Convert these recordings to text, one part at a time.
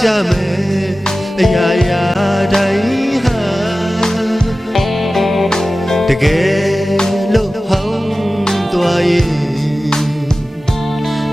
ကြမယ်အရာရာတိုင်းဟာတကယ်လို့ဟောင်းသွားရင်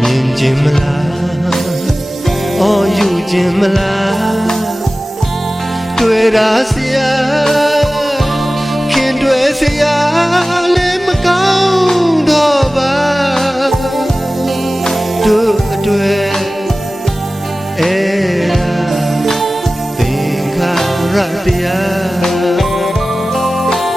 မြင်ခြင်းမလားအော်ယူခြင်းမလားတွေ့တာစရာ ရတရား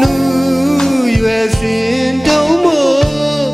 နူရွယ်စင်တုံးမို့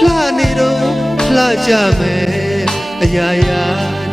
လှနေတော့လှကြမယ်အရာရာ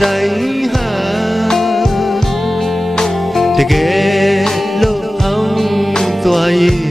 တိုင်းဟာတကယ်လို့အောင်သွားရင်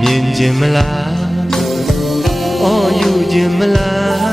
မြင်ခြင်းမလားအော်ယူခြင်းမလား